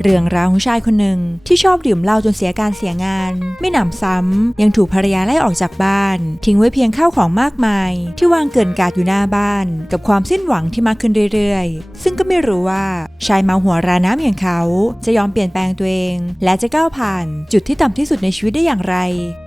เรื่องราวของชายคนหนึ่งที่ชอบดื่มเหล้าจนเสียการเสียงาน ไม่หนำซ้ำ ยังถูกภรรยาไล่ออกจากบ้าน ทิ้งไว้เพียงข้าวของมากมาย ที่วางเกลื่อนกาดอยู่หน้าบ้าน กับความสิ้นหวังที่มากขึ้นเรื่อยๆ ซึ่งก็ไม่รู้ว่าชายเมาหัวราน้ำอย่างเขาจะยอมเปลี่ยนแปลงตัวเอง และจะก้าวผ่านจุดที่ต่ำที่สุดในชีวิตได้อย่างไร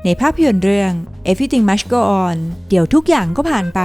ในภาพยนตร์เรื่อง Everything Must Go On เดี๋ยวทุกอย่างก็ผ่านไป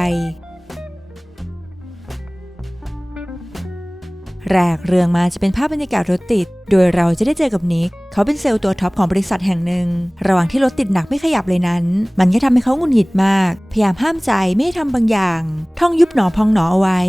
แรกเรื่องมาจะเป็นภาพบรรยากาศรถติด โดยเราจะได้เจอกับนิก เขาเป็นเซลล์ตัวท็อปของบริษัทแห่งหนึ่ง ระหว่างที่รถติดหนักไม่ขยับเลยนั้น มันก็ทำให้เขาหงุดหงิดมาก พยายามห้ามใจไม่ให้ทำบางอย่าง ท่องยุบหนอพองหนอเอาไว้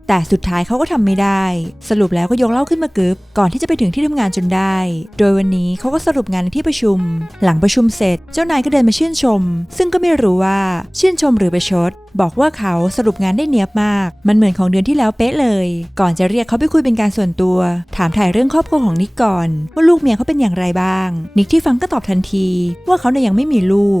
แต่สุดท้ายเขาก็ทำไม่ได้ สรุปแล้วก็ยกเล้าขึ้นมากึบก่อนที่จะไปถึงที่ทำงานจนได้ โดยวันนี้เขาก็สรุปงานในที่ประชุม หลังประชุมเสร็จ เจ้านายก็เดินมาชื่นชม ซึ่งก็ไม่รู้ว่าชื่นชมหรือประชดบอกว่าเขาสรุปงานได้เนียบมาก มันเหมือนของเดือนที่แล้วเป๊ะเลย ก่อนจะเรียกเขาไปคุยเป็นการส่วนตัว ถามถ่ายเรื่องครอบครัวของนิกก่อนว่าลูกเมียเขาเป็นอย่างไรบ้าง นิกที่ฟังก็ตอบทันที ว่าเขาเนี่ยยังไม่มีลูก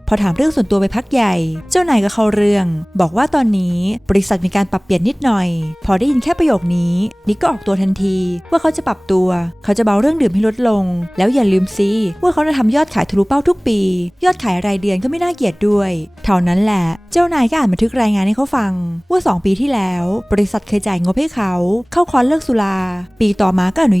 พอถามเรื่องส่วนตัวไปพักใหญ่ เจ้านายก็เข้าเรื่อง บอกว่าตอนนี้บริษัทมีการปรับเปลี่ยนนิดหน่อย พอได้ยินแค่ประโยคนี้ นิกก็ออกตัวทันที ว่าเขาจะปรับตัว เขาจะเบาเรื่องดื่มให้ลดลง แล้วอย่าลืมซิว่าเขาจะทำยอดขายทะลุเป้าทุกปี ยอดขายรายเดือนก็ไม่น่าเกลียดด้วย เท่านั้นแหละ เจ้านายก็อ่านบันทึกรายงานให้เขาฟัง ว่า 2 ปีที่แล้ว บริษัทเคยจ่ายงบให้เขา เข้าคอร์สเลิกสุรา ปีต่อมาก็อนุ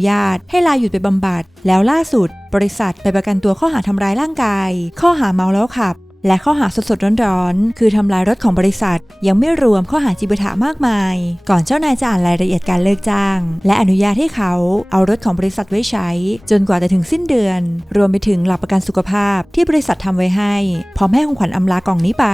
ญาต ให้ลาหยุดไปบำบัด แล้วล่าสุด บริษัทไปประกันตัวข้อหาทำร้ายร่างกาย ข้อหาเมาแล้วขับ และข้อหาสดๆร้อนๆ คือทำลายรถของบริษัท ยังไม่รวมข้อหาจิบถะมากมาย ก่อนเจ้านายจะอ่านรายละเอียดการเลิกจ้าง และอนุญาตให้เขาเอารถของบริษัทไว้ใช้ จนกว่าจะถึงสิ้นเดือน รวมไปถึงหลักประกันสุขภาพที่บริษัททำไว้ให้ พร้อมให้ของขวัญอำลากล่องนี้ไป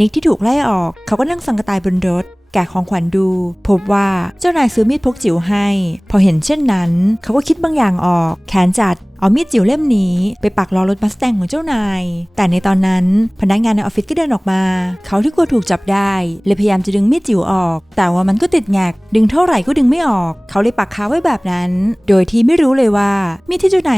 นิกที่ถูกไล่ออก เขาก็นั่งสังกตายบนรถ แกะของขวัญดู พบว่าเจ้านายซื้อมีดพกจิ๋วให้ พอเห็นเช่นนั้น เขาก็คิดบางอย่างออก แขนจัดเอามีดจิ๋วเล่มนี้ไปปักล้อรถมัสแตงของเจ้านาย แต่ในตอนนั้นพนักงานในออฟฟิศก็เดินออกมา เขาที่กลัวถูกจับได้เลยพยายามจะดึงมีดจิ๋วออก แต่ว่ามันก็ติดแงก ดึงเท่าไหร่ก็ดึงไม่ออก เขาเลยปักคาไว้แบบนั้น โดยที่ไม่รู้เลยว่ามีดที่เจ้านา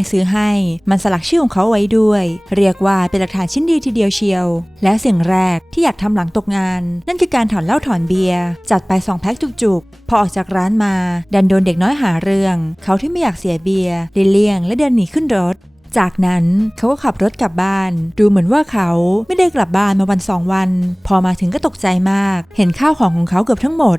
ยซื้อให้ มันสลักชื่อของเขาไว้ด้วย เรียกว่าเป็นหลักฐานชิ้นดีทีเดียวเชียว และสิ่งแรกที่อยากทำหลังตกงาน นั่นคือการถอนเหล้าถอนเบียร์จัดไปสองแพ็คจุกๆ พอออกจากร้านมา ดันโดนเด็กน้อยหาเรื่อง เขาที่ไม่อยากเสียเบียร์เลยเลี่ยงและเดินหนีขึ้นรถ จากนั้นเขาก็ขับรถกลับบ้าน ดูเหมือนว่าเขาไม่ได้กลับบ้านมาวันสองวัน พอมาถึงก็ตกใจมาก เห็นข้าวของของเขาเกือบทั้งหมด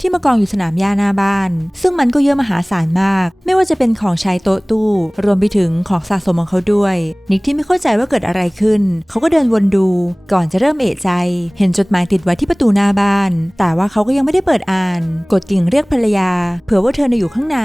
ที่มากองอยู่สนามหญ้าหน้าบ้าน ซึ่งมันก็เยอะมหาศาลมาก ไม่ว่าจะเป็นของใช้โต๊ะตู้ รวมไปถึงของสะสมของเขาด้วย นิกที่ไม่เข้าใจว่าเกิดอะไรขึ้น เขาก็เดินวนดู ก่อนจะเริ่มเอะใจ เห็นจดหมายติดไว้ที่ประตูหน้าบ้าน แต่ว่าเขาก็ยังไม่ได้เปิดอ่าน กดกิ่งเรียกภรรยา เผื่อว่าเธอน่ะอยู่ข้างใน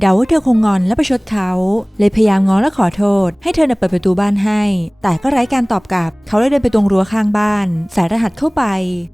เดาว่าเธอคงงอนและประชดเขา เลยพยายามง้อและขอโทษ ให้เธอน่ะเปิดประตูบ้านให้ แต่ก็ไร้การตอบกลับ เขาเลยเดินไปตรงรั้วข้างบ้าน ใส่รหัสเข้าไป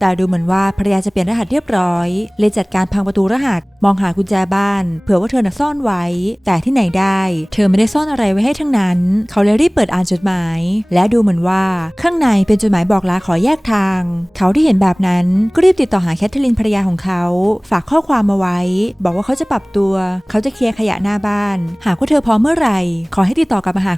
แต่ดูเหมือนว่าภรรยาจะเปลี่ยนรหัสเรียบร้อย เลยจัดการพังประตูรหัส มองหากุญแจบ้าน เผื่อว่าเธอน่ะซ่อนไว้ แต่ที่ไหนได้ เธอไม่ได้ซ่อนอะไรไว้ให้ทั้งนั้น เขาเลยรีบเปิดอ่านจดหมาย และดูเหมือนว่าข้างในเป็นจดหมายบอกลาขอแยกทาง เขาที่เห็นแบบนั้นก็รีบติดต่อหาแคทเธอรีนภรรยาของเขา ฝากข้อความมาไว้ บอกว่าเขาจะปรับตัว เขาจะเคลียร์ขยะหน้าบ้าน หากว่าเธอพร้อมเมื่อไหร่ ขอให้ติดต่อกลับมาหา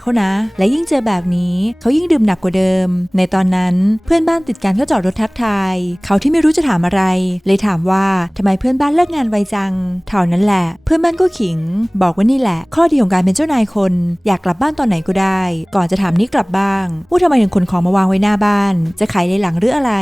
เขานะและยิ่งเจอแบบนี้เขายิ่งดื่มหนักกว่าเดิม ในตอนนั้นเพื่อนบ้านติดกันก็จอดรถทักทาย เขาที่ไม่รู้จะถามอะไร เลยถามว่าทำไมเพื่อนบ้านเลิกงานไวจังเท่านั้นแหละ เพื่อนบ้านก็ขิง บอกว่านี่แหละ ข้อดีของการเป็นเจ้านายคน อยากกลับบ้านตอนไหนก็ได้ ก่อนจะถามนี่กลับบ้างว่าทำไมถึงขนของมาวางไว้หน้าบ้าน จะขายในหลังหรืออะไร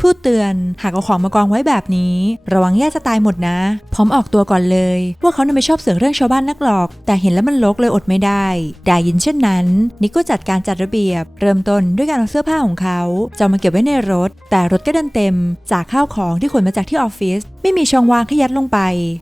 พูดเตือน หากเอาของมากองไว้แบบนี้ ระวังแย่จะตายหมดนะ พร้อมออกตัวก่อนเลย ว่าเขาน่ะไม่ชอบเสือกเรื่องชาวบ้านนักหรอก แต่เห็นแล้วมันลกเลยอดไม่ได้ด่ายินเช่นนั้นนิกก็จัดการจัดระเบียบ เริ่มต้นด้วยการเอาเสื้อผ้าของเขาจะมาเก็บไว้ในรถ แต่รถก็ดันเต็ม จากข้าวของที่ขนมาจากที่ออฟฟิศไม่มีช่องว่างให้ยัดลงไป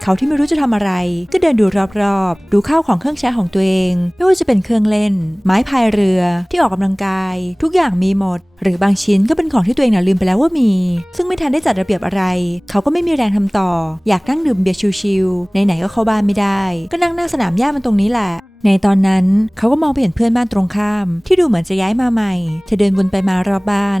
เขาที่ไม่รู้จะทำอะไร ก็เดินดูรอบๆ ดูข้าวของเครื่องใช้ของตัวเอง ไม่ว่าจะเป็นเครื่องเล่น ไม้พายเรือที่ออกกำลังกาย ทุกอย่างมีหมด หรือบางชิ้นก็เป็นของที่ตัวเองน่ะลืมไปแล้วว่ามี ซึ่งไม่ทันได้จัดระเบียบอะไร เขาก็ไม่มีแรงทำต่อ อยากนั่งดื่มเบียร์ชิลๆไหนๆก็เข้าบ้านไม่ได้ ก็นั่งหน้าสนามหญ้ามันตรงนี้แหละ ในตอนนั้นเขาก็มองไปเห็นเพื่อนบ้านตรงข้าม ที่ดูเหมือนจะย้ายมาใหม่ เธอเดินวนไปมารอบบ้าน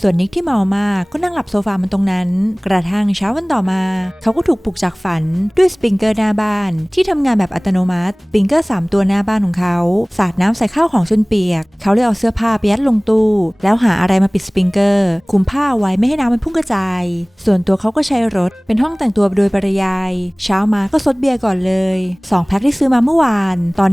ส่วนนิกที่เมามากก็นั่งหลับโซฟามันตรงนั้น กระทั่งเช้าวันต่อมา เขาก็ถูกปลุกจากฝันด้วยสปริงเกอร์หน้าบ้าน ที่ทำงานแบบอัตโนมัติสปริงเกอร์สามตัวหน้าบ้านของเขา สาดน้ำใส่ข้าวของจนเปียก เขาเลยเอาเสื้อผ้าไปยัดลงตู้ แล้วหาอะไรมาปิดสปริงเกอร์คุมผ้าไว้ไม่ให้น้ำมันพุ่งกระจาย ส่วนตัวเขาก็ใช้รถเป็นห้องแต่งตัวโดยปริยาย เช้ามาก็ซดเบียร์ก่อนเลยสองแพ็คที่ซื้อมาเมื่อวาน ตอน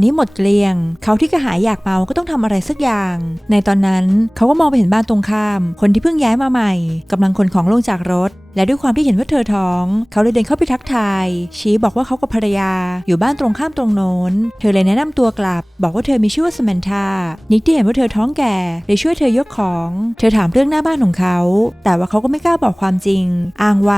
นี้หมดดเกลี้ยง เขาที่กระหายอยากเมาก็ต้องทำอะไรสักอย่าง ในตอนนั้นเขาก็มองไปเห็นบ้านตรงข้าม คนที่เพิ่งย้ายมาใหม่กำลังขนของลงจากรถ และด้วยความที่เห็นว่าเธอท้อง เขาเลยเดินเข้าไปทักทาย ชี้บอกว่าเขากับภรรยา อยู่บ้านตรงข้ามตรงโน้น เธอเลยแนะนำตัวกลับ บอกว่าเธอมีชื่อว่าสแมนธานิกที่เห็นว่าเธอท้องแก่เลยช่วยเธอยกของ เธอถามเรื่องหน้าบ้านของเขา แต่ว่าเขาก็ไม่กล้าบอกความจริง อ้างว่า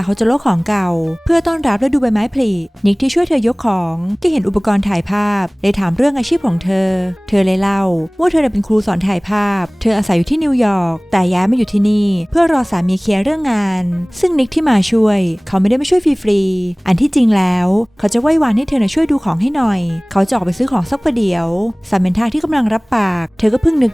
เขาจะโลกของเก่า เพื่อต้อนรับและดูใบไม้ผลินิกที่ช่วยเธอยกของก็เห็นอุปกรณ์ถ่ายภาพเลยถามเรื่องอาชีพของเธอ เธอเลยเล่าว่าเธอเป็นครูสอนถ่ายภาพ เธออาศัยอยู่ที่นิวยอร์กแต่ย้ายมาอยู่ที่นี่ เพื่อรอสามีเคลียร์เรื่องงาน ซึ่งนิกที่มาช่วย เขาไม่ได้มาช่วยฟรีๆ อันที่จริงแล้ว เขาจะไหว้วานให้เธอช่วยดูของให้หน่อย เขาจะออกไปซื้อของสักประเดี๋ยวสามเมนทาที่กำลังรับปาก เธอก็เพิ่งนึก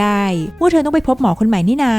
ได้ ว่าเธอต้องไปพบหมอคนใหม่นี่นา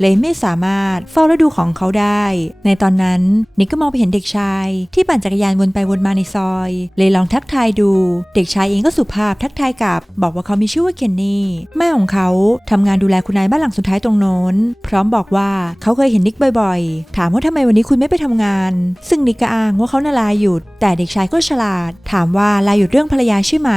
เลยไม่สามารถเฝ้าและดูของเขาได้ ในตอนนั้นนิกก็มองไปเห็นเด็กชาย ที่ปั่นจักรยานวนไปวนมาในซอย เลยลองทักทายดู เด็กชายเองก็สุภาพทักทายกลับ บอกว่าเขามีชื่อว่าเคนนี่แม่ของเขาทำงานดูแลคุณนายบ้านหลังสุดท้ายตรงโน้น พร้อมบอกว่าเขาเคยเห็นนิกบ่อยๆ ถามว่าทำไมวันนี้คุณไม่ไปทำงาน ซึ่งนิกก็อ้างว่าเขานาลาหยุด แต่เด็กชายก็ฉลาด ถามว่าลาหยุดเรื่องภรรยาใช่ไหม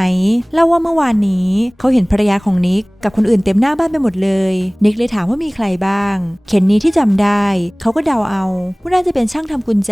เล่าว่าเมื่อวานนี้ เขาเห็นภรรยาของนิกกับคนอื่นเต็มหน้าบ้านไปหมดเลย นิกเลยถามว่ามีใครบ้างเคนนี่ที่จำได้ เขาก็เดาเอาว่าน่าจะเป็นช่างทำกุญแจ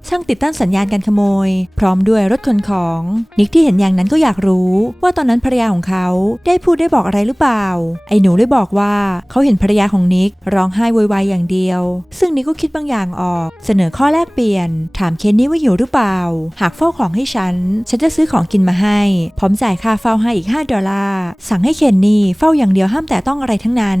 ช่างติดตั้งสัญญาณการขโมย พร้อมด้วยรถขนของ นิกที่เห็นอย่างนั้นก็อยากรู้ว่าตอนนั้นภรรยาของเขาได้พูดได้บอกอะไรหรือเปล่า ไอ้หนูเลยบอกว่าเขาเห็นภรรยาของนิกร้องไห้โวยวายอย่างเดียว ซึ่งนิกก็คิดบางอย่างออก เสนอข้อแลกเปลี่ยน ถามเคนนี่ว่าหิวหรือเปล่า หากเฝ้าของให้ฉัน ฉันจะซื้อของกินมาให้ พร้อมจ่ายค่าเฝ้าให้อีก 5 ดอลลาร์ สั่งให้เคนนี่เฝ้าอย่างเดียวห้ามแต่ต้องอะไรทั้งนั้น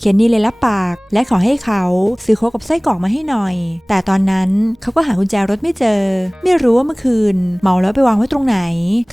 เคนนี่เลยรับปาก และขอให้เขาซื้อโคกกับไส้กรอกมาให้หน่อย แต่ตอนนั้นเขาก็หากุญแจรถไม่เจอ ไม่รู้ว่าเมื่อคืน เมาแล้วไปวางไว้ตรงไหน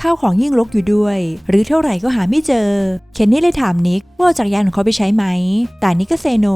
ข้าวของยิ่งรกอยู่ด้วย หรือเท่าไหร่ก็หาไม่เจอ เคนนี่เลยถามนิกว่าเอาจักรยานของเขาไปใช้ไหม แต่นิกก็เซโน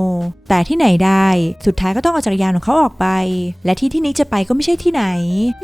แต่ที่ไหนได้ สุดท้ายก็ต้องเอาจักรยานของเขาออกไป และที่ที่นิกจะไปก็ไม่ใช่ที่ไหน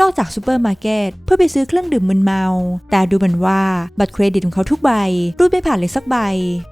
นอกจากซูเปอร์มาร์เก็ตเพื่อไปซื้อเครื่องดื่มมึนเมา แต่ดูเหมือนว่าบัตรเครดิตของเขาทุกใบรูดไม่ผ่านเลยสักใบ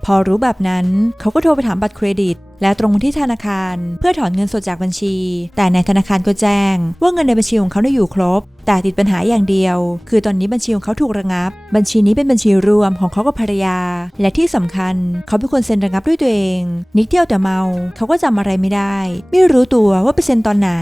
พอรู้แบบนั้นเขาก็โทรไปถามบัตรเครดิต และตรงที่ธนาคารเพื่อถอนเงินสดจากบัญชี แต่ในธนาคารก็แจ้ง ว่าเงินในบัญชีของเขาได้อยู่ครบ แต่ติดปัญหาอย่างเดียว คือตอนนี้บัญชีของเขาถูกระงับ บัญชีนี้เป็นบัญชีรวมของเขากับภรรยา และที่สำคัญ เขาเป็นคนเซ็นระงับด้วยตัวเอง นิกเที่ยวแต่เมา เขาก็จำอะไรไม่ได้ ไม่รู้ตัวว่าไปเซ็นตอนไหน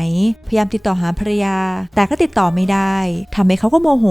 พยายามติดต่อหาภรรยา แต่ก็ติดต่อไม่ได้ทำให้เขาก็โมโห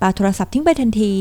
ปาโทรศัพท์ทิ้งไปทันที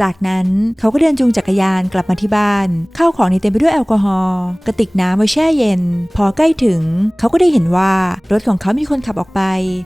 จากนั้นเขาก็เดินจูงจักรยานกลับมาที่บ้านข้าวของนี่เต็มไปด้วยแอลกอฮอล์กระติกน้ำไว้แช่เย็น พอใกล้ถึง เขาก็ได้เห็นว่ารถของเขามีคนขับออกไป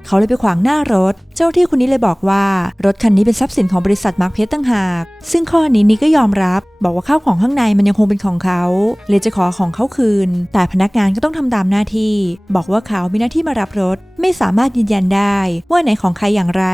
เขาเลยไปขวางหน้ารถ เจ้าที่คนนี้เลยบอกว่า รถคันนี้เป็นทรัพย์สินของบริษัทมาร์คเพชตั้งหาก ซึ่งข้อนี้นิกก็ยอมรับ บอกว่าข้าวของข้างในมันยังคงเป็นของเขา เลยจะขอของเขาคืน แต่พนักงานก็ต้องทำตามหน้าที่ บอกว่าเขามีหน้าที่มารับรถ ไม่สามารถยืนยันได้ ว่าไหนของใครอย่างไร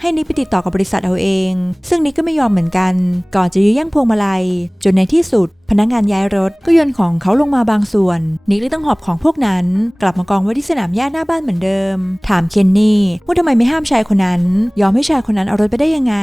ให้นิกไปติดต่อกับบริษัทเอาเอง ซึ่งนิกก็ไม่ยอมเหมือนกัน ก่อนจะยื้อแย่งพวงมาลัย จนในที่สุด พนักงานย้ายรถก็โยนของเขาลงมาบางส่วน นิกเลยต้องหอบของพวกนั้น กลับมากองไว้ที่สนามหญ้าหน้าบ้านเหมือนเดิม ถามเคนนี่ว่าทำไมไม่ห้ามชายคนนั้น ยอมให้ชายคนนั้นเอารถไปได้ยังไง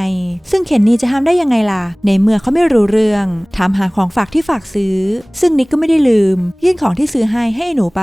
ซึ่งเคนนี่จะห้ามได้ยังไงล่ะ ในเมื่อเขาไม่รู้เรื่อง ถามหาของฝากที่ฝากซื้อ ซึ่งนิกก็ไม่ได้ลืม ยื่นของที่ซื้อให้ให้หนูไป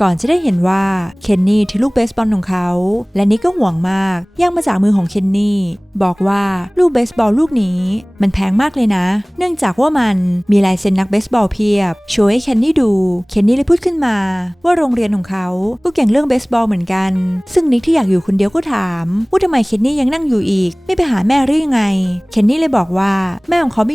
ก่อนจะได้เห็นว่าเคนนี่ถือลูกเบสบอลของเขา และนิกก็ห่วงมากย่างมาจากมือของเคนนี่ บอกว่าลูกเบสบอลลูกนี้มันแพงมากเลยนะ เนื่องจากว่ามันมีลายเซ็นนักเบสบอลเพียบโชว์ให้เคนนี่ดูเคนนี่เลยพูดขึ้นมา ว่าโรงเรียนของเขาก็เก่งเรื่องเบสบอลเหมือนกัน ซึ่งนิกที่อยากอยู่คนเดียวก็ถามว่าทำไมเคนนี่ยังนั่งอยู่อีก ไม่ไปหาแม่หรือยังไงเคนนี่เลยบอกว่าแม่ของเขาไม่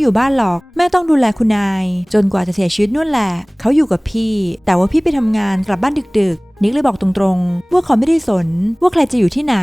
อยู่บ้านหรอก แม่ต้องดูแลคุณนาย จนกว่าจะเสียชีวิตนู่นแหละ เขาอยู่กับพี่ แต่ว่าพี่ไปทำงานกลับบ้านดึกๆ นิกเลยบอกตรงๆ ว่าเขาไม่ได้สน ว่าใครจะอยู่ที่ไหน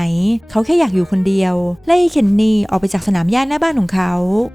เขาแค่อยากอยู่คนเดียวไล่ให้เคนนี่ออกไปจากสนามหญ้าหน้าบ้านของเขา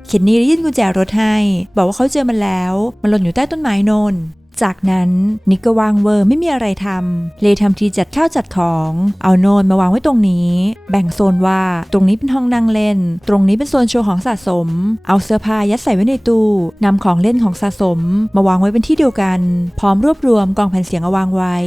เคนนี่ได้ยื่นกุญแจรถให้ บอกว่าเขาเจอมันแล้ว มันหล่นอยู่ใต้ต้นไม้นน จากนั้นนิกก็วางเวอร์ไม่มีอะไรทำเลยทำทีจัดข้าวจัดของ เอาโนนมาวางไว้ตรงนี้ แบ่งโซนว่าตรงนี้เป็นห้องนั่งเล่น ตรงนี้เป็นโซนโชว์ของสะสม เอาเสื้อผ้ายัดใส่ไว้ในตู้นำของเล่นของสะสม มาวางไว้เป็นที่เดียวกัน พร้อมรวบรวมกองแผ่นเสียงเอาวางไว้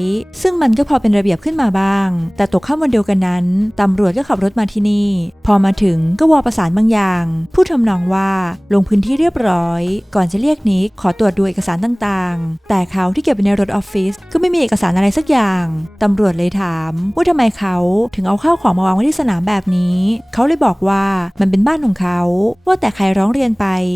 ซึ่งมันก็พอเป็นระเบียบขึ้นมาบ้าง แต่ตกค่ำวันเดียวกันนั้นตำรวจก็ขับรถมาที่นี่ พอมาถึงก็วอประสานบางอย่างผู้ทำนองว่าลงพื้นที่เรียบร้อย ก่อนจะเรียกนิกขอตรวจดูเอกสารต่างๆแต่เขาที่เก็บไว้ในรถออฟฟิศก็ไม่มีเอกสารอะไรสักอย่างตำรวจเลยถาม ว่าทำไมเขาถึงเอาข้าวของมาวางไว้ที่สนามแบบนี้ เขาเลยบอกว่ามันเป็นบ้านของเขา ว่าแต่ใครร้องเรียนไป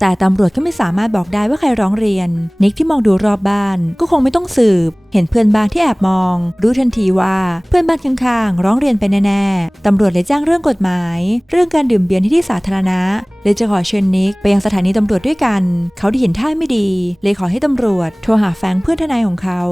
แต่ตำรวจก็ไม่สามารถบอกได้ว่าใครร้องเรียน นิกที่มองดูรอบบ้านก็คงไม่ต้องสืบ เห็นเพื่อนบ้านที่แอบมอง รู้ทันทีว่าเพื่อนบ้านข้างๆ ร้องเรียนไปแน่ๆตำรวจเลยแจ้งเรื่องกฎหมาย เรื่องการดื่มเบียร์ในที่สาธารณะ เลยจะขอเชิญนิกไปยังสถานีตำรวจด้วยกัน เขาได้เห็นท่าไม่ดี เลยขอให้ตำรวจโทรหาแฟงเพื่อนทนายของเขา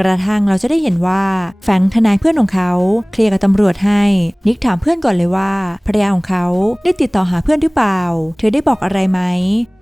กระทั่งเราจะได้เห็นว่าแฟงทนายเพื่อนของเขาเคลียร์กับตำรวจให้ นิกถามเพื่อนก่อนเลยว่าภรรยาของเขาได้ติดต่อหาเพื่อนหรือเปล่า เธอได้บอกอะไรไหม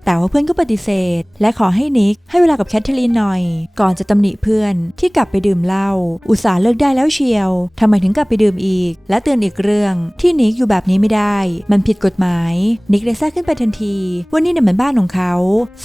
แต่ว่าเพื่อนก็ปฏิเสธ และขอให้นิกให้เวลากับแคทเธอรีนหน่อย ก่อนจะตำหนิเพื่อนที่กลับไปดื่มเหล้าอุตส่าห์เลิกได้แล้วเชียวทำไมถึงกลับไปดื่มอีก และเตือนอีกเรื่องที่นิกอยู่แบบนี้ไม่ได้ มันผิดกฎหมาย นิกเลยแทรกขึ้นไปทันทีว่านี่เนี่ยเหมือนบ้านของเขา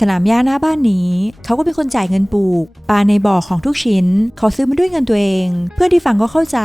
สนามหญ้าหน้าบ้านนี้ เขาก็เป็นคนจ่ายเงินปลูกปลาในบ่อของทุกชิ้น เขาซื้อมาด้วยเงินตัวเอง เพื่อนที่ฟังก็เข้าใจ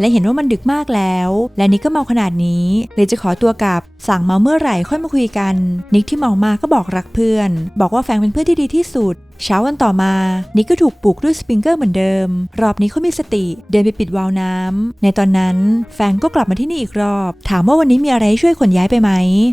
และเห็นว่ามันดึกมากแล้ว และนิกก็เมาขนาดนี้เลยจะขอตัวกลับ สั่งเมาเมื่อไหร่ค่อยมาคุยกัน นิกที่เมามากก็บอกรักเพื่อน บอกว่าแฟงเป็นเพื่อนที่ดีที่สุด เช้าวันต่อมา นิกก็ถูกปลุกด้วยสปริงเกอร์เหมือนเดิม รอบนี้เขามีสติ เดินไปปิดวาล์วน้ำในตอนนั้นแฟงก็กลับมาที่นี่อีกรอบ ถามว่าวันนี้มีอะไรช่วยขนย้ายไปไหม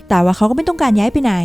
แต่ว่าเขาก็ไม่ต้องการย้ายไปไหน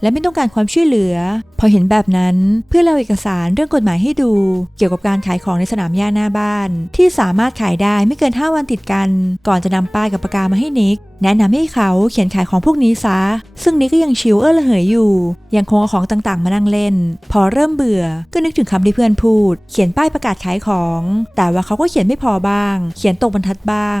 และไม่ต้องการความช่วยเหลือ พอเห็นแบบนั้นเพื่อนเราเอกสารเรื่องกฎหมายให้ดู เกี่ยวกับการขายของในสนามหญ้าหน้าบ้าน ที่สามารถขายได้ไม่เกิน 5 วันติดกัน ก่อนจะนำป้ายกับปากกามาให้นิก แนะนำให้เขาเขียนขายของพวกนี้ซะ ซึ่งนิกก็ยังชิวเออระเหยอยู่ ยังคงเอาของต่างๆ มานั่งเล่น พอเริ่มเบื่อ ก็นึกถึงคำที่เพื่อนพูด เขียนป้ายประกาศขายของ แต่ว่าเขาก็เขียนไม่พอบ้าง เขียนตกบรรทัดบ้าง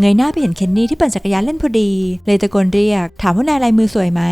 เงยหน้าไปเห็นเคนนี่ที่ปั่นจักรยานเล่นพอดี เลยตะโกนเรียก ถามว่านายลายมือสวยไหม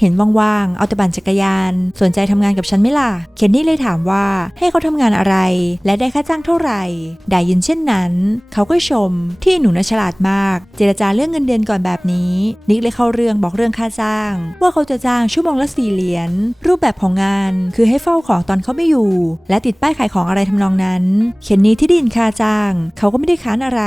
เห็นว่างๆ เอาแต่ปั่นจักรยาน สนใจทำงานกับฉันไหมล่ะ เคนนี่เลยถามว่าให้เขาทำงานอะไร และได้ค่าจ้างเท่าไหร่ ได้ยินเช่นนั้น เขาก็ชม ที่หนูน่ะฉลาดมาก เจรจาเรื่องเงินเดือนก่อนแบบนี้ นิกเลยเข้าเรื่องบอกเรื่องค่าจ้าง ว่าเขาจะจ้างชั่วโมงละสี่เหรียญรูปแบบของงานคือให้เฝ้าของตอนเขาไม่อยู่ และติดป้ายขายของอะไรทำนองนั้นเคนนี่ที่ดินค่าจ้าง เขาก็ไม่ได้ค้านอะไร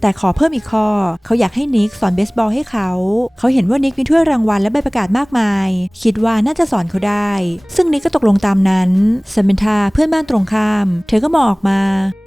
แต่ขอเพิ่มอีกข้อ เขาอยากให้นิกสอนเบสบอลให้เขา เขาเห็นว่านิกมีถ้วยรางวัลและใบประกาศมากมาย คิดว่าน่าจะสอนเขาได้ ซึ่งนิกก็ตกลงตามนั้นสมินทาเพื่อนบ้านตรงข้าม เธอก็มองออกมา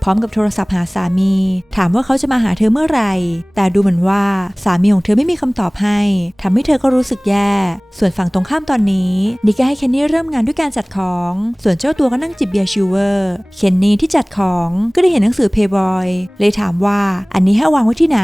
พร้อมกับโทรศัพท์หาสามี ถามว่าเขาจะมาหาเธอเมื่อไหร่ แต่ดูเหมือนว่าสามีของเธอไม่มีคำตอบให้ทำให้เธอก็รู้สึกแย่ ส่วนฝั่งตรงข้ามตอนนี้นิกก็ให้เคนนี่เริ่มงานด้วยการจัดของ ส่วนเจ้าตัวก็นั่งจิบเบียร์ชิวเวอร์เคนนี่ที่จัดของก็ได้เห็นหนังสือเพย์บอยเลยถามว่าอันนี้ให้วางไว้ที่ไหน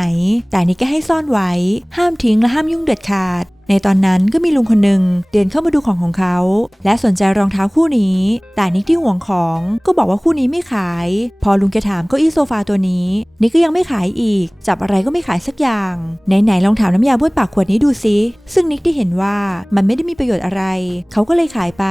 แต่นิกก็ให้ซ่อนไว้ ห้ามทิ้งและห้ามยุ่งเด็ดขาด ในตอนนั้นก็มีลุงคนหนึ่งเดินเข้ามาดูของของเขา และสนใจรองเท้าคู่นี้ แต่นิกที่ห่วงของก็บอกว่าคู่นี้ไม่ขาย พอลุงแกถามเก้าอี้โซฟาตัวนี้ นิกก็ยังไม่ขายอีก จับอะไรก็ไม่ขายสักอย่างไหนๆลองถามน้ำยาบ้วนปากขวดนี้ดูซิซึ่งนิกได้เห็นว่ามันไม่ได้มีประโยชน์อะไร เขาก็เลยขายไป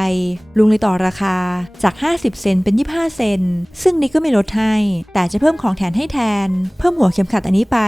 ลุงเลยต่อราคาจาก 50 เซนเป็น 25 เซนซึ่งนิกก็ไม่ลดให้ แต่จะเพิ่มของแถมให้แทน เพิ่มหัวเข็มขัดอันนี้ไป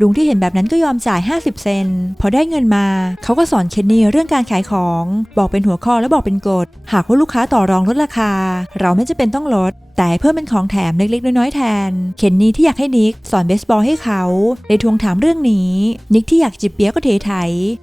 ลุงที่เห็นแบบนั้นก็ยอมจ่าย 50 เซนพอได้เงินมาเขาก็สอนเคนนี่เรื่องการขายของ บอกเป็นหัวข้อและบอกเป็นกฎ หากว่าลูกค้าต่อรองลดราคา เราไม่จะเป็นต้องลดแต่เพิ่มเป็นของแถมเล็กๆ น้อยๆแทน เคนนี่ที่อยากให้นิกสอนเบสบอลให้เขาเลยทวงถามเรื่องนี้ นิกที่อยากจิบเปียก็เทไถ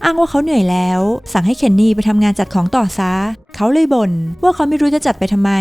อ้างว่าเขาเหนื่อยแล้ว สั่งให้เคนนี่ไปทำงานจัดของต่อซะ เขาเลยบ่นว่าเขาไม่รู้จะจัดไปทำไม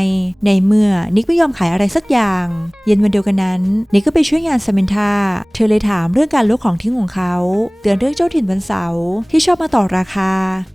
ในเมื่อนิกไม่ยอมขายอะไรสักอย่าง เย็นวันเดียวกันนั้น นิกก็ไปช่วยงานซาเมนทาเธอเลยถามเรื่องการลดของทิ้งของเขา เตือนเรื่องเจ้าถิ่นวันเสาร์ที่ชอบมาต่อราคา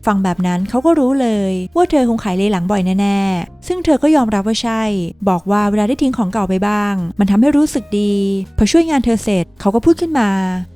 ฟังแบบนั้นเขาก็รู้เลย ว่าเธอคงขายเลยหลังบ่อยแน่ๆซึ่งเธอก็ยอมรับว่าใช่ บอกว่าเวลาได้ทิ้งของเก่าไปบ้าง มันทำให้รู้สึกดี พอช่วยงานเธอเสร็จเขาก็พูดขึ้นมา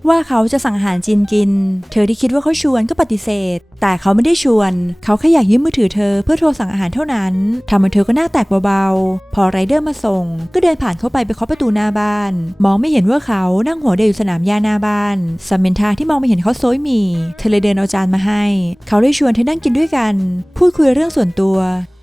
ว่าเขาจะสั่งอาหารจีนกิน เธอที่คิดว่าเขาชวนก็ปฏิเสธ แต่เขาไม่ได้ชวน เขาแค่อยากยืมมือถือเธอเพื่อโทรสั่งอาหารเท่านั้นทำให้เธอก็หน้าแตกเบาๆ พอไรเดอร์มาส่ง ก็เดินผ่านเข้าไปไปเคาะประตูหน้าบ้าน มองไม่เห็นว่าเขานั่งหัวเดียวอยู่สนามหญ้าหน้าบ้านซัมเมนทาที่มองไม่เห็นเขาโซยหมี เธอเลยเดินเอาจานมาให้ เขาเลยชวนเธอนั่งกินด้วยกัน พูดคุยเรื่องส่วนตัว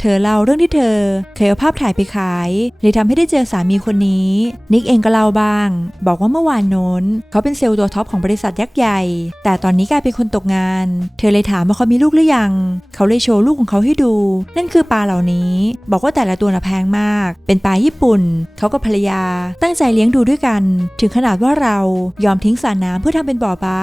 เธอเล่าเรื่องที่เธอเคยเอาภาพถ่ายไปขายเลยทำให้ได้เจอสามีคนนี้ นิกเองก็เล่าบ้าง บอกว่าเมื่อวานโน้น เขาเป็นเซลล์ตัวท็อปของบริษัทยักษ์ใหญ่ แต่ตอนนี้กลายเป็นคนตกงาน เธอเลยถามว่าเขามีลูกหรือยัง เขาเลยโชว์ลูกของเขาให้ดู นั่นคือปลาเหล่านี้ บอกว่าแต่ละตัวน่ะแพงมาก เป็นปลาญี่ปุ่น เขากับภรรยา ตั้งใจเลี้ยงดูด้วยกัน ถึงขนาดว่าเรายอมทิ้งสระน้ำเพื่อทำเป็นบ่อปลา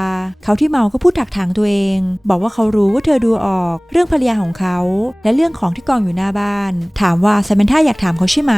เขาที่เมาก็พูดถักถางตัวเอง บอกว่าเขารู้ว่าเธอดูออก เรื่องภรรยาของเขา และเรื่องของที่กองอยู่อยู่หน้าบ้าน ถามว่าซาเมนธาอยากถามเขาใช่ไหม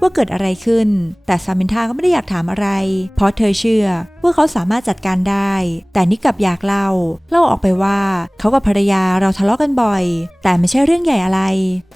ว่าเกิดอะไรขึ้น แต่ซาเมนธาก็ไม่ได้อยากถามอะไร เพราะเธอเชื่อว่าเขาสามารถจัดการได้ แต่นิกกลับอยากเล่า เล่าออกไปว่าเขากับภรรยาเราทะเลาะกันบ่อย แต่ไม่ใช่เรื่องใหญ่อะไร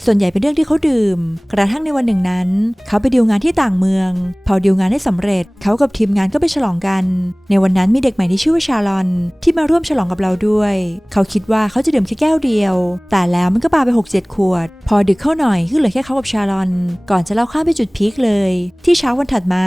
ส่วนใหญ่เป็นเรื่องที่เขาดื่ม กระทั่งในวันหนึ่งนั้น เขาไปดีลงานที่ต่างเมือง พอดีลงานได้สำเร็จ เขากับทีมงานก็ไปฉลองกัน ในวันนั้นมีเด็กใหม่ที่ชื่อว่าชาลอน ที่มาร่วมฉลองกับเราด้วย เขาคิดว่าเขาจะดื่มแค่แก้วเดียว แต่แล้วมันก็ปาไป6-7ขวด พอดึกเข้าหน่อยก็เหลือแค่เขากับชาลอน ก่อนจะเล่าข้ามไปจุดพีคเลย ที่เช้าวันถัดมา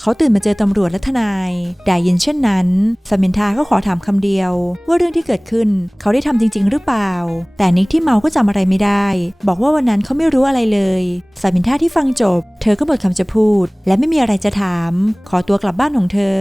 เขาตื่นมาเจอตำรวจและทนายได้ยินเช่นนั้นสมินทาก็ขอถามคำเดียว ว่าเรื่องที่เกิดขึ้น เขาได้ทำจริง ๆ หรือเปล่า แต่นิกที่เมาก็จำอะไรไม่ได้ บอกว่าวันนั้นเขาไม่รู้อะไรเลยสมินทาที่ฟังจบ ธอก็หมดคำจะพูด และไม่มีอะไรจะถาม ขอตัวกลับบ้านของเธอ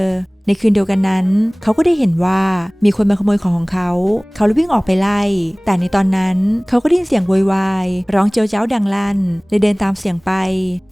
ในคืนเดียวกันนั้น เขาก็ได้เห็นว่ามีคนมาขโมยของของเขา เขาเลยวิ่งออกไปไล่ แต่ในตอนนั้นเขาก็ได้ยินเสียงโวยวายร้องเจียวเจ้าดังลั่นเลยเดินตามเสียงไป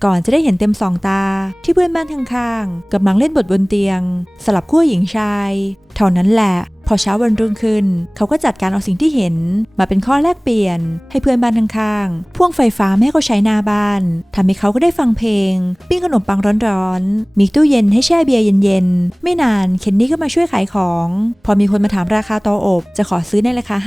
ก่อนจะได้เห็นเต็มสองตา ที่เพื่อนบ้านข้างๆกำลังเล่นบทบนเตียง สลับคู่หญิงชายเท่านั้นแหละ พอเช้าวันรุ่งขึ้น เขาก็จัดการเอาสิ่งที่เห็น มาเป็นข้อแลกเปลี่ยน ให้เพื่อนบ้านข้างๆพ่วงไฟฟ้าไม่ให้เขาใช้หน้าบ้านทำให้เขาก็ได้ฟังเพลง ปิ้งขนมปังร้อนๆ มีตู้เย็นให้แช่เบียร์เย็นๆ ไม่นานเคนนี่ก็มาช่วยขายของ พอมีคนมาถามราคาเตาอบ จะขอซื้อในราคา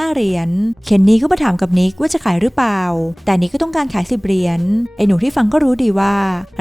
5 เหรียญ เคนนี่ก็มาถามกับนิกว่าจะขายหรือเปล่า แต่นิกก็ต้องการขาย10เหรียญ ไอ้หนูที่ฟังก็รู้ดีว่า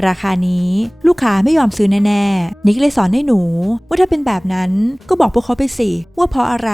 ราคานี้ลูกค้าไม่ยอมซื้อแน่ๆ นิกเลยสอนให้หนู ว่าถ้าเป็นแบบนั้นก็บอกพวกเขาไปสิวว่าเพราะอะไร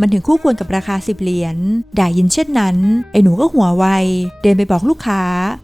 มันถึงคู่ควรกับราคา10เหรียญด่ายินเช่นนั้น ไอ้หนูก็หัวไว เดินไปบอกลูกค้า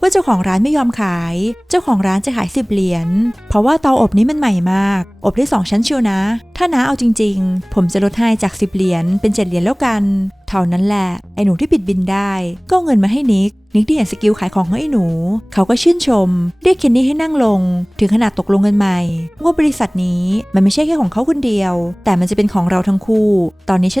ว่าเจ้าของร้านไม่ยอมขาย เจ้าของร้านจะขาย10เหรียญเพราะว่าเตาอบนี้มันใหม่มาก อบได้2ชั้นเชียวนะ ถ้าน้าเอาจริง ๆ ผมจะลดให้จาก10เหรียญเป็น7เหรียญแล้วกันเท่านั้นแหละไอ้หนูที่ปิดบินได้ ก็เงินมาให้นิก นิกที่เห็นสกิลขายของของไอ้หนู เขาก็ชื่นชมเรียกเคนนี่ให้นั่งลง ถึงขนาดตกลงกันใหม่ ว่าบริษัทนี้มันไม่ใช่แค่ของเขาคนเดียว แต่มันจะเป็นของเราทั้งคู่ ตอนนี้ฉั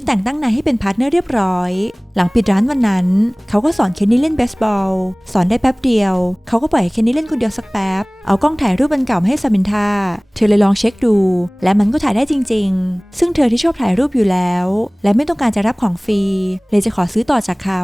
นแต่งตั้งนายให้เป็นพาร์ทเนอร์เรียบร้อย หลังปิดร้านวันนั้น เขาก็สอนเคนนี่เล่นเบสบอล สอนได้แป๊บเดียว เขาก็ปล่อยให้เคนนี่เล่นคนเดียวสักแป๊บ เอากล้องถ่ายรูปบันเก่ามาให้ซามินทาเธอเลยลองเช็คดู และมันก็ถ่ายได้จริง ๆ ซึ่งเธอที่ชอบถ่ายรูปอยู่แล้ว และไม่ต้องการจะรับของฟรีเลยจะขอซื้อต่อจากเขา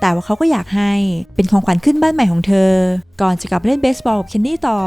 แต่ว่าเขาก็อยากให้เป็นของขวัญขึ้นบ้านใหม่ของเธอ ก่อนจะกลับเล่นเบสบอลกับเคนนี่ต่อ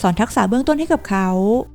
สอนทักษะเบื้องต้นให้กับเขา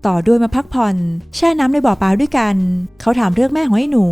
ต่อด้วยมาพักผ่อน แช่น้ำในบ่อปลาด้วยกัน เขาถามเรื่องแม่ของไอ้หนู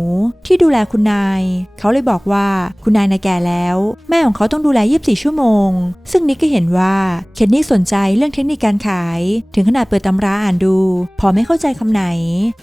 ที่ดูแลคุณนาย เขาเลยบอกว่าคุณนายนายแก่แล้ว แม่ของเขาต้องดูแล 24 ชั่วโมง ซึ่งนิกก็เห็นว่าเคนนี่สนใจเรื่องเทคนิคการขาย ถึงขนาดเปิดตำราอ่านดู พอไม่เข้าใจคำไหน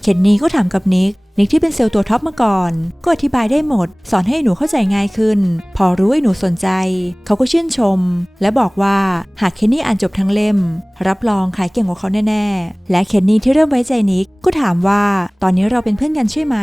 เคนนี่ก็ถามกับนิก นิกที่เป็นเซลล์ตัวท็อปมาก่อน ก็อธิบายได้หมด สอนให้หนูเข้าใจง่ายขึ้น พอรู้ให้หนูสนใจ เขาก็ชื่นชม และบอกว่าหากเคนนี่อ่านจบทั้งเล่ม รับรองขายเก่งกว่าเขาแน่ๆ และเคนนี่ที่เริ่มไว้ใจนิกก็ถามว่าตอนนี้เราเป็นเพื่อนกันใช่ไหม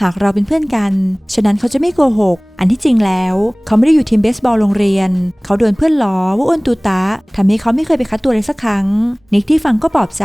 หากเราเป็นเพื่อนกัน ฉะนั้นเขาจะไม่โกหก อันที่จริงแล้ว เขาไม่ได้อยู่ทีมเบสบอลโรงเรียน เขาโดนเพื่อนล้อว่าอ้วนตูตะทำให้เขาไม่เคยไปคัดตัวเลยสักครั้ง นิกที่ฟังก็ปลอบใจ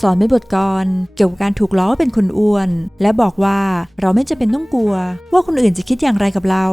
สอนเป็นบทกรเกี่ยวกับการถูกล้อว่าเป็นคนอ้วน และบอกว่าเราไม่จำเป็นต้องกลัว ว่าคนอื่นจะคิดอย่างไรกับเรา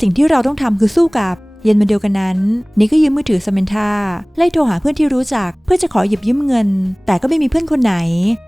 สิ่งที่เราต้องทำคือสู้กับ เย็นวันเดียวกันนั้น นิกก็ยืมมือถือสเมนทาไล่โทรหาเพื่อนที่รู้จัก เพื่อจะขอหยิบยืมเงิน แต่ก็ไม่มีเพื่อนคนไหน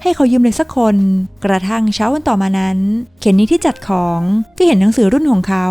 ให้เขายืมเลยสักคน กระทั่งเช้าวันต่อมานั้นเคนนิกที่จัดของก็เห็นหนังสือรุ่นของเขา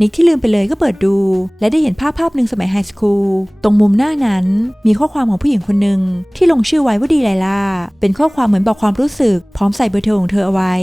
นิกที่ลืมไปเลยก็เปิดดู และได้เห็นภาพภาพหนึ่งสมัยไฮสคูลตรงมุมหน้านั้นมีข้อความของผู้หญิงคนหนึ่งที่ลงชื่อไว้ว่าดีไลล่าเป็นข้อความเหมือนบอกความรู้สึก พร้อมใส่เบอร์โทรของเธอเอาไว้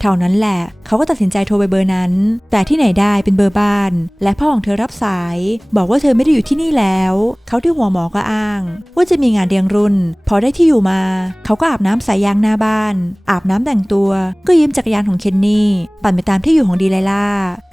เท่านั้นแหละเขาก็ตัดสินใจโทรไปเบอร์นั้น แต่ที่ไหนได้เป็นเบอร์บ้าน และพ่อของเธอรับสายบอกว่าเธอไม่ได้อยู่ที่นี่แล้ว เขาที่หัวหมอก็อ้าง ว่าจะมีงานเลี้ยงรุ่น พอได้ที่อยู่มา เขาก็อาบน้ำสายยางหน้าบ้าน อาบน้ำแต่งตัว ก็ยืมจักรยานของเคนนี่ ปั่นไปตามที่อยู่ของดีไลล่า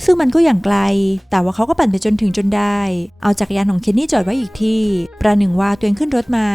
ซึ่งมันก็อย่างไกล แต่ว่าเขาก็ปั่นไปจนถึงจนได้ เอาจักรยานของเคนนี่จอดไว้อีกที่ ประหนึ่งว่าตัวเองขึ้นรถมา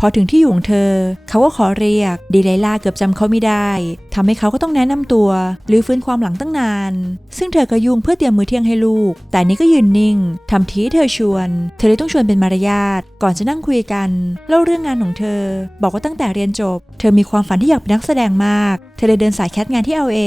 พอถึงที่อยู่ของเธอ เขาก็ขอเรียก ดีไลล่าเกือบจำเขาไม่ได้ทำให้เขาก็ต้องแนะนำตัวหรือฟื้นความหลังตั้งนาน ซึ่งเธอก็ยุ่งเพื่อเตรียมมือเที่ยงให้ลูก แต่นี่ก็ยืนนิ่งทำทีให้เธอชวน เธอเลยต้องชวนเป็นมารยาทก่อนจะนั่งคุยกันเล่าเรื่องงานของเธอ บอกว่าตั้งแต่เรียนจบ เธอมีความฝันที่อยากเป็นนักแสดงมาก เธอเลยเดินสายแคสงานที่ LA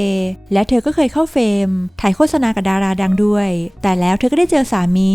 และเธอก็เคยเข้าเฟรมถ่ายโฆษณากับดาราดังด้วย แต่แล้วเธอก็ได้เจอสามี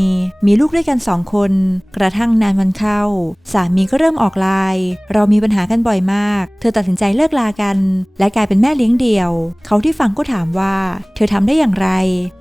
มีลูกด้วยกันสองคน กระทั่งนานวันเข้า สามีก็เริ่มออกไลน์เรามีปัญหากันบ่อยมาก เธอตัดสินใจเลิกลากัน และกลายเป็นแม่เลี้ยงเดี่ยว เขาที่ฟังก็ถามว่า เธอทำได้อย่างไร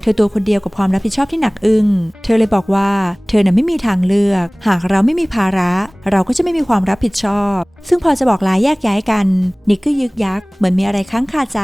เธอตัวคนเดียวกับความรับผิดชอบที่หนักอึ้ง เธอเลยบอกว่าเธอน่ะไม่มีทางเลือก หากเราไม่มีภาระ เราก็จะไม่มีความรับผิดชอบ ซึ่งพอจะบอกลาแยกย้ายกันนิกก็ยึกยักเหมือนมีอะไรค้างคาใจ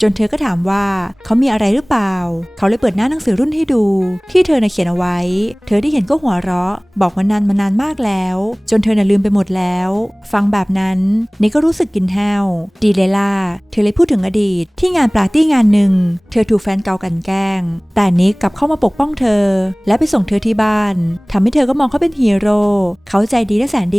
จนเธอก็ถามว่าเขามีอะไรหรือเปล่า เขาเลยเปิดหน้าหนังสือรุ่นให้ดู ที่เธอน่ะเขียนเอาไว้ เธอได้เห็นก็หัวเราะ บอกว่านานมานานมากแล้ว จนเธอน่ะลืมไปหมดแล้ว ฟังแบบนั้นนิกก็รู้สึกกินแห้วดีเลล่าเธอเลยพูดถึงอดีต ที่งานปาร์ตี้งานหนึ่งเธอถูกแฟนเก่ากันแกล้ง แต่นิกกลับเข้ามาปกป้องเธอ และไปส่งเธอที่บ้านทำให้เธอก็มองเขาเป็นฮีโร่เขาใจดีและแสนดี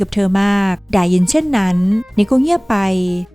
กับเธอมากด่ายินเช่นนั้นนิกก็เงียบไป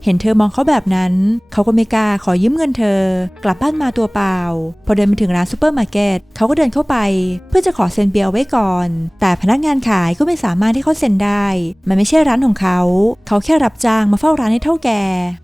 เห็นเธอมองเขาแบบนั้น เขาก็ไม่กล้าขอยืมเงินเธอ กลับบ้านมาตัวเปล่า พอเดินไปถึงร้านซูเปอร์มาร์เก็ตเขาก็เดินเข้าไป เพื่อจะขอเซ็นเบียร์ไว้ก่อน แต่พนักงานขายก็ไม่สามารถที่เขาเซ็นได้ มันไม่ใช่ร้านของเขา เขาแค่รับจ้างมาเฝ้าร้านให้เท่าแก่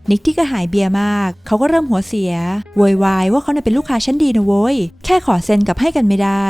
นิกที่ก็หายเบียร์มาก เขาก็เริ่มหัวเสียโวยวายว่าเขาเนี่ยเป็นลูกค้าชั้นดีนะโว้ย แค่ขอเซ็นกับให้กันไม่ได้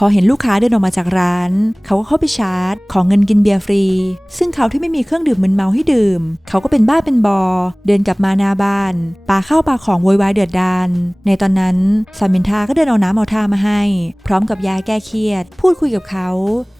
พอเห็นลูกค้าเดินออกมาจากร้าน เขาก็เข้าไปชาร์จ ของเงินกินเบียร์ฟรี ซึ่งเขาที่ไม่มีเครื่องดื่มมึนเมาให้ดื่ม เขาก็เป็นบ้าเป็นบอ เดินกลับมาหน้าบ้านปาข้าวปาของโวยวายเดือดดานในตอนนั้นซามินทาก็เดินเอาน้ำเอาท่ามาให้ พร้อมกับยาแก้เครียด พูดคุยกับเขา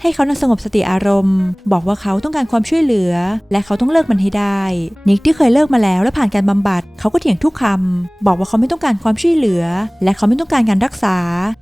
ให้เขานั้นสงบสติอารมณ์ บอกว่าเขาต้องการความช่วยเหลือ และเขาต้องเลิกมันให้ได้ นิกที่เคยเลิกมาแล้วและผ่านการบำบัดเขาก็เถียงทุกคำบอกว่าเขาไม่ต้องการความช่วยเหลือ และเขาไม่ต้องการการรักษา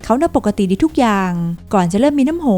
เขาน่ะปกติดีทุกอย่างก่อนจะเริ่มมีน้ำโห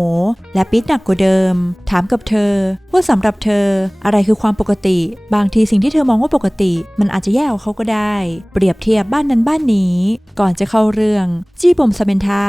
และปิดหนักกว่าเดิม ถามกับเธอ ว่าสำหรับเธอ อะไรคือความปกติ บางทีสิ่งที่เธอมองว่าปกติ มันอาจจะแย่กว่าเขาก็ได้ เปรียบเทียบบ้านนั้นบ้านนี้ ก่อนจะเข้าเรื่อง จี้ปมสเมนทา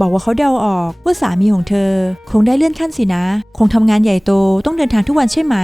บอกว่าเขาเดาออกว่าสามีของเธอ คงได้เลื่อนขั้นสินะ คงทำงานใหญ่โตต้องเดินทางทุกวันใช่ไหม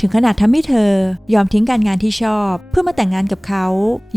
ถึงขนาดทำให้เธอ ยอมทิ้งการงานที่ชอบ เพื่อมาแต่งงานกับเขา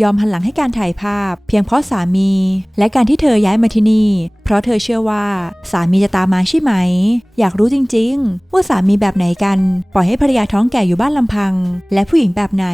ยอมหันหลังให้การถ่ายภาพ เพียงเพราะสามี และการที่เธอย้ายมาที่นี่ เพราะเธอเชื่อว่าสามีจะตามมาใช่ไหม อยากรู้จริง ๆ ว่าสามีแบบไหนกัน ปล่อยให้ภรรยาท้องแก่อยู่บ้านลำพัง และผู้หญิงแบบไหน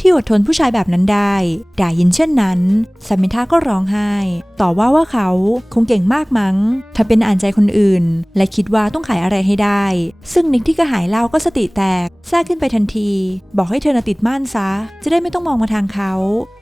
ที่อดทนผู้ชายแบบนั้นได้ ด่ายินเช่นนั้นสามินทาก็ร้องไห้ ต่อว่าว่าเขาคงเก่งมากมั้ง ถ้าเป็นอ่านใจคนอื่น และคิดว่าต้องขายอะไรให้ได้ ซึ่งนิกที่กระหายเล้าก็สติแตกแทรกขึ้นไปทันที บอกให้เธอติดม่านซะ จะได้ไม่ต้องมองมาทางเขา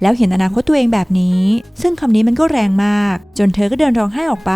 แล้วเห็นอนาคตตัวเองแบบนี้ ซึ่งคำนี้มันก็แรงมาก จนเธอก็เดินร้องไห้ออกไป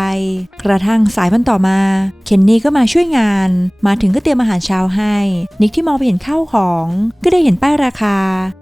กระทั่งสายวันต่อมา เคนนี่ก็มาช่วยงาน มาถึงก็เตรียมอาหารเช้าให้ นิกที่มองไปเห็นข้าวของ ก็ได้เห็นป้ายราคา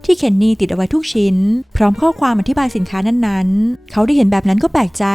ที่เคนนี่ติดเอาไว้ทุกชิ้น พร้อมข้อความอธิบายสินค้านั้นๆ เขาได้เห็นแบบนั้นก็แปลกใจ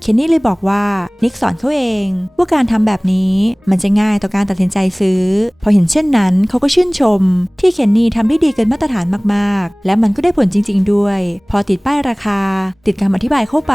เคนนี่เลยบอกว่านิกสอนเขาเองว่าการทำแบบนี้มันจะง่ายต่อการตัดสินใจซื้อ พอเห็นเช่นนั้นเขาก็ชื่นชม ที่เคนนี่ทำได้ดีเกินมาตรฐานมากๆ และมันก็ได้ผลจริง ๆ ด้วย พอติดป้ายราคา ติดคำอธิบายเข้าไป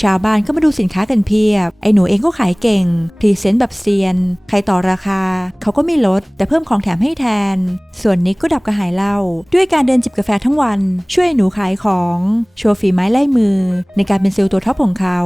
ชาวบ้านก็มาดูสินค้ากันเพียบ ไอ้หนูเองก็ขายเก่งพรีเซนต์แบบเซียน ใครต่อราคา เขาก็ไม่ลด แต่เพิ่มของแถมให้แทน ส่วนนิกก็ดับกระหายเหล้าด้วยการเดินจิบกาแฟทั้งวัน ช่วยหนูขายของโชว์ฝีไม้ไล่มือ ในการเป็นเซลล์ตัวท็อปของเขา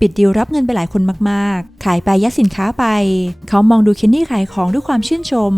ปิดดีลรับเงินไปหลายคนมากๆ ขายไปยัดสินค้าไป เขามองดูเคนนี่ขายของด้วยความชื่นชม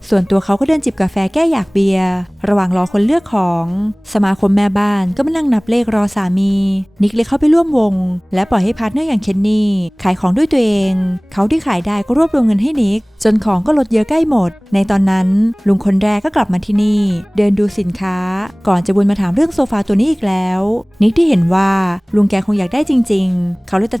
ส่วนตัวเขาก็เดินจิบกาแฟแก้อยากเบียร์ระหว่างรอคนเลือกของ สมาคมแม่บ้านก็มานั่งนับเลขรอสามี นิกเลยเข้าไปร่วมวง และปล่อยให้พาร์ทเนอร์อย่างเคนนี่ขายของด้วยตัวเอง เขาที่ขายได้ก็รวบรวมเงินให้นิก จนของก็ลดเยอะใกล้หมด ในตอนนั้นลุงคนแรกก็กลับมาที่นี่ เดินดูสินค้า ก่อนจะวนมาถามเรื่องโซฟาตัวนี้อีกแล้ว นิกที่เห็นว่าลุงแกคงอยากได้จริง ๆ เขาเลยตัด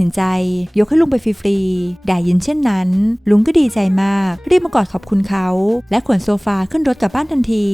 สินใจ ยกให้ลุงไปฟรีๆด่ายินเช่นนั้น ลุงก็ดีใจมาก รีบมากอดขอบคุณเขา และขนโซฟาขึ้นรถกลับบ้านทันที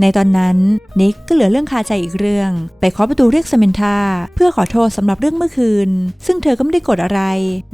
ในตอนนั้นนิกก็เหลือเรื่องคาใจอีกเรื่อง ไปเคาะประตูเรียกสเมนทาเพื่อขอโทษสำหรับเรื่องเมื่อคืน ซึ่งเธอก็ไม่ได้กดอะไร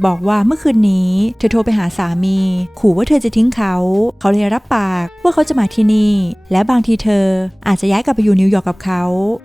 บอกว่าเมื่อคืนนี้ เธอโทรไปหาสามี ขู่ว่าเธอจะทิ้งเขา เขาเลยรับปากว่าเขาจะมาที่นี่ และบางทีเธออาจจะย้ายกลับไปอยู่นิวยอร์กกับเขา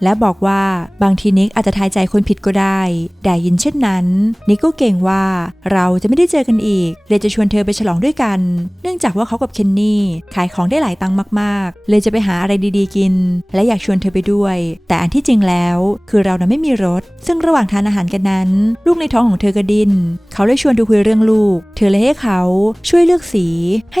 และบอกว่าบางทีนิกอาจจะทายใจคนผิดก็ได้แต่ยินเช่นนั้น นิกก็เก่งว่าเราจะไม่ได้เจอกันอีก เลยจะชวนเธอไปฉลองด้วยกัน เนื่องจากว่าเขากับเคนนี่ขายของได้หลายตังค์มากๆ เลยจะไปหาอะไรดีๆกิน และอยากชวนเธอไปด้วย แต่อันที่จริงแล้ว คือเรานะไม่มีรถ ซึ่งระหว่างทานอาหารกันนั้น ลูกในท้องของเธอก็ดิน้น เขาเลยชวนดูคุยเรื่องลูก เธอเลยให้เขาช่วยเลือกสีให้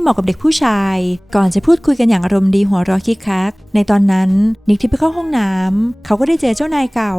เหมาะกับเด็กผู้ชาย ก่อนจะพูดคุยกันอย่างอารมณ์ดีหัวเราะคิกคัก ในตอนนั้นนิกที่ไปเข้าห้องน้ำเขาก็ได้เจอเจ้านายเก่า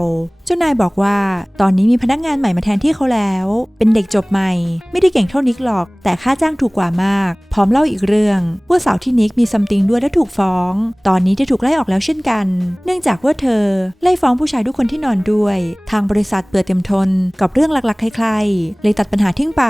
เจ้านายบอกว่าตอนนี้มีพนักงานใหม่มาแทนที่เขาแล้ว เป็นเด็กจบใหม่ ไม่ได้เก่งเท่านิกหรอก แต่ค่าจ้างถูกกว่ามาก พร้อมเล่าอีกเรื่องว่าสาวที่นิกมีซัมติงด้วยและถูกฟ้อง ตอนนี้จะถูกไล่ออกแล้วเช่นกัน เนื่องจากว่าเธอไล่ฟ้องผู้ชายทุกคนที่นอนด้วย ทางบริษัทเปิดเต็มทนกับเรื่องหลักๆใครๆเลยตัดปัญหาทิ้งไป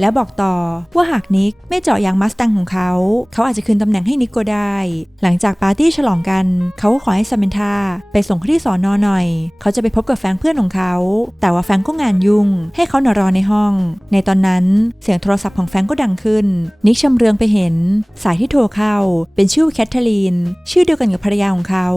และบอกต่อว่าหากนิกไม่เจาะยางมัสตังของเขา เขาอาจจะคืนตำแหน่งให้นิกก็ได้ หลังจากปาร์ตี้ฉลองกัน เขาก็ขอให้ซาเมนธาไปส่งขาที่สอนอหน่อย เขาจะไปพบกับแฟงเพื่อนของเขา แต่ว่าแฟงก็งานยุ่ง ให้เขานอรอในห้อง ในตอนนั้นเสียงโทรศัพท์ของแฟงก็ดังขึ้น นิกชำเรืองไปเห็น สายที่โทรเข้า เป็นชื่อแคทเธอรีน ชื่อเดียวกันกับภรรยาของเขา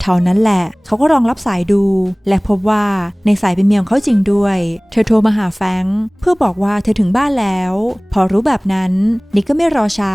เท่านั้นแหละ เขาก็ลองรับสายดู และพบว่าในสายเป็นเมียของเขาจริงด้วย เธอโทรมาหาแฟงเพื่อบอกว่าเธอถึงบ้านแล้ว พอรู้แบบนั้น นิกก็ไม่รอช้า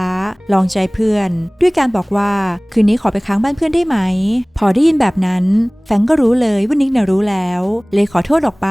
ลองใจเพื่อน ด้วยการบอกว่าคืนนี้ขอไปค้างบ้านเพื่อนได้ไหม พอได้ยินแบบนั้น แฟงก็รู้เลยว่านิกน่ะรู้แล้ว เลยขอโทษออกไป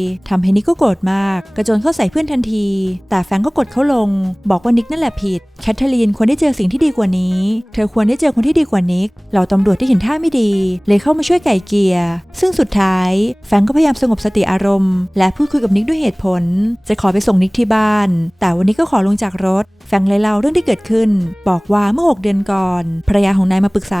ทำให้นิกก็โกรธมาก กระโจนเข้าใส่เพื่อนทันที แต่แฟงก็กดเขาลง บอกว่านิกนั่นแหละผิด แคทเธอรีนควรได้เจอสิ่งที่ดีกว่านี้ เธอควรได้เจอคนที่ดีกว่านิก เหล่าตำรวจที่เห็นท่าไม่ดี เลยเข้ามาช่วยไก่เกียร์ ซึ่งสุดท้าย แฟงก็พยายามสงบสติอารมณ์ และพูดคุยกับนิกด้วยเหตุผล จะขอไปส่งนิกที่บ้าน แต่วันนี้ก็ขอลงจากรถ แฟงเลยเล่าเรื่องที่เกิดขึ้น บอกว่าเมื่อ 6 เดือนก่อนภรรยาของนายมาปรึกษา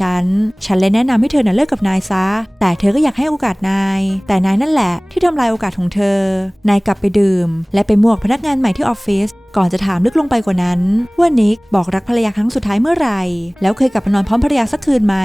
ฉัน ฉันเลยแนะนำให้เธอน่ะเลิกกับนายซะ แต่เธอก็อยากให้โอกาสนาย แต่นายนั่นแหละที่ทำลายโอกาสของเธอ นายกลับไปดื่ม และไปมวกพนักงานใหม่ที่ออฟฟิศก่อนจะถามลึกลงไปกว่านั้น ว่านิกบอกรักภรรยาครั้งสุดท้ายเมื่อไหร่ แล้วเคยกลับมานอนพร้อมภรรยาสักคืนไหม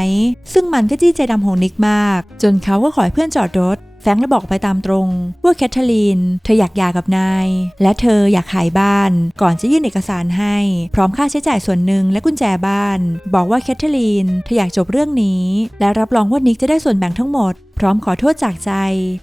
ซึ่งมันก็จี้ใจดำของนิกมาก จนเขาก็ขอให้เพื่อนจอดรถ แฟงได้บอกไปตามตรง ว่าแคทเธอรีน เธออยากหย่ากับนาย และเธออยากขายบ้าน ก่อนจะยื่นเอกสารให้ พร้อมค่าใช้จ่ายส่วนหนึ่งและกุญแจบ้าน บอกว่าแคทเธอรีน เธออยากจบเรื่องนี้ และรับรองว่านิกจะได้ส่วนแบ่งทั้งหมด พร้อมขอโทษจากใจ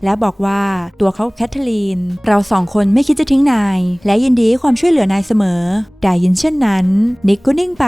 และบอกว่าตัวเขาแคทเธอรีน เราสองคนไม่คิดจะทิ้งนาย และยินดีให้ความช่วยเหลือนายเสมอ ได้ยินเช่นนั้น นิกก็นิ่งไป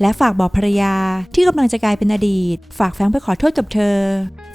และฝากบอกภรรยาที่กำลังจะกลายเป็นอดีต ฝากแฟงไปขอโทษกับเธอ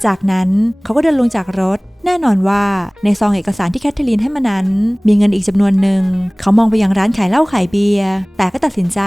จากนั้นเขาก็เดินลงจากรถแน่นอนว่าในซองเอกสารที่แคทเธอรีนให้มานั้น มีเงินอีกจำนวนหนึ่ง เขามองไปยังร้านขายเหล้าขายเบียร์ แต่ก็ตัดสินใจ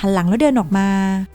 หันหลังแล้วเดินออกมา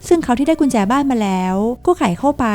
ซึ่งเขาที่ได้กุญแจบ้านมาแล้ว ก็ไขเข้าไป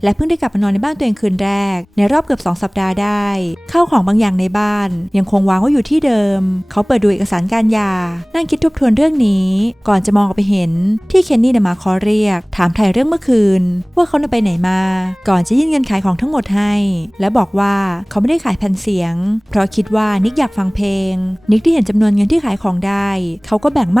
และเพิ่งได้กลับมานอนในบ้านตัวเองคืนแรก ในรอบเกือบ 2 สัปดาห์ได้ ข้าวของบางอย่างในบ้าน ยังคงวางไว้อยู่ที่เดิม เขาเปิดดูเอกสารการยา นั่งคิดทบทวนเรื่องนี้ ก่อนจะมองออกไปเห็นที่เคนนี่เนี่ยมาขอเรียก ถามไถ่เรื่องเมื่อคืน ว่าเขาน่ะไปไหนมา ก่อนจะยื่นเงินขายของทั้งหมดให้ และบอกว่าเขาไม่ได้ขายแผ่นเสียง เพราะคิดว่านิกอยากฟังเพลง นิกที่เห็นจำนวนเงินที่ขายของได้ เขาก็แบ่งม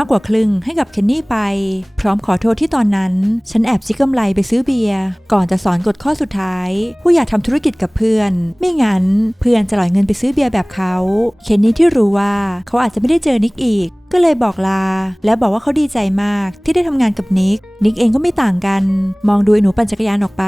ากกว่าครึ่งให้กับเคนนี่ไป พร้อมขอโทษที่ตอนนั้น ฉันแอบซิกกำไรไปซื้อเบียร์ ก่อนจะสอนกฎข้อสุดท้าย ผู้อยากทำธุรกิจกับเพื่อน ไม่งั้นเพื่อนจะหล่อยเงินไปซื้อเบียร์แบบเขา เคนนี่ที่รู้ว่าเขาอาจจะไม่ได้เจอนิกอีก ก็เลยบอกลา และบอกว่าเขาดีใจมากที่ได้ทำงานกับนิก นิกเองก็ไม่ต่างกัน มองดูไอ้หนูปั่นจักรยานออกไป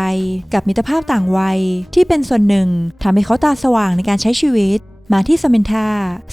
กับมิตรภาพต่างวัยที่เป็นส่วนหนึ่งทำให้เขาตาสว่างในการใช้ชีวิต มาที่สเมนทา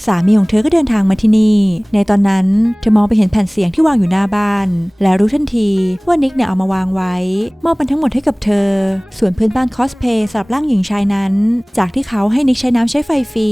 สามีของเธอก็เดินทางมาที่นี่ ในตอนนั้นเธอมองไปเห็นแผ่นเสียงที่วางอยู่หน้าบ้าน และรู้ทันทีว่านิกเนี่ยเอามาวางไว้ มอบมันทั้งหมดให้กับเธอ ส่วนเพื่อนบ้านคอสเพย์สำหรับร่างหญิงชายนั้น จากที่เขาให้นิกใช้น้ำใช้ไฟฟรี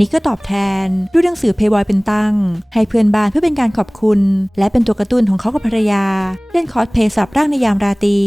นิกก็ตอบแทน ด้วยหนังสือเพย์บอยเป็นตั้ง ให้เพื่อนบ้านเพื่อเป็นการขอบคุณ และเป็นตัวกระตุ้นของเขากับภรรยา เล่นคอสเพย์สำหรับร่างในยามราตรี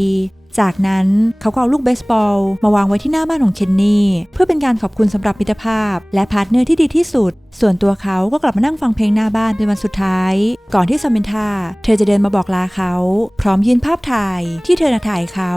จากนั้นเขาก็เอาลูกเบสบอล มาวางไว้ที่หน้าบ้านของเคนนี่เพื่อเป็นการขอบคุณสำหรับมิตรภาพ และพาร์ทเนอร์ที่ดีที่สุด ส่วนตัวเขาก็กลับมานั่งฟังเพลงหน้าบ้านเป็นวันสุดท้าย ก่อนที่ซาเมนธาเธอจะเดินมาบอกลาเขา พร้อมยืนภาพถ่ายที่เธอนถ่ายเขา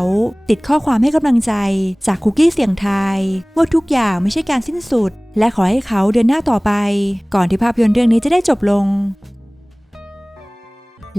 ติดข้อความให้กำลังใจ จากคุกกี้เสียงไทย ว่าทุกอย่างไม่ใช่การสิ้นสุด และขอให้เขาเดินหน้าต่อไป ก่อนที่ภาพยนตร์เรื่องนี้จะได้จบลง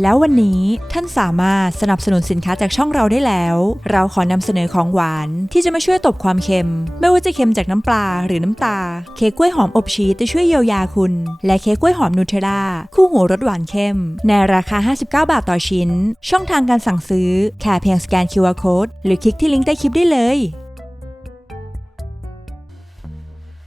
แล้ววันนี้ท่านสามารถสนับสนุนสินค้าจากช่องเราได้แล้ว เราขอนำเสนอของหวานที่จะมาช่วยตบความเค็ม ไม่ว่าจะเค็มจากน้ำปลาหรือน้ำตา เค้กกล้วยหอมอบชีสจะช่วยเยียวยาคุณ และเค้กกล้วยหอมนูเทลล่าคู่หูรสหวานเข้ม ในราคา 59 บาทต่อชิ้น ช่องทางการสั่งซื้อแค่เพียงสแกน QR Code หรือคลิกที่ลิงก์ใต้คลิปได้เลย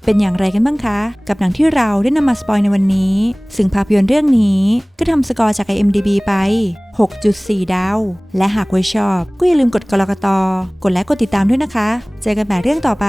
เป็นอย่างไรกันบ้างคะ กับหนังที่เราได้นำมาสปอยในวันนี้ ซึ่งภาพยนตร์เรื่องนี้ก็ทำสกอร์จาก IMDB ไป 6.4 ดาว และหากไว้ชอบ ก็อย่าลืมกดกรกตกดไลค์กดติดตามด้วยนะคะ เจอกันใหม่เรื่องต่อไป